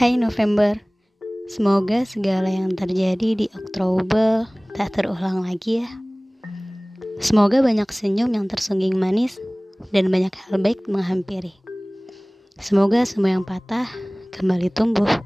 Hai November, semoga segala yang terjadi di Oktober tak terulang lagi ya. Semoga banyak senyum yang tersungging manis dan banyak hal baik menghampiri. Semoga semua yang patah kembali tumbuh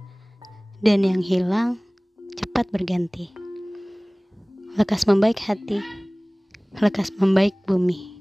dan yang hilang cepat berganti. Lekas membaik hati, lekas membaik bumi.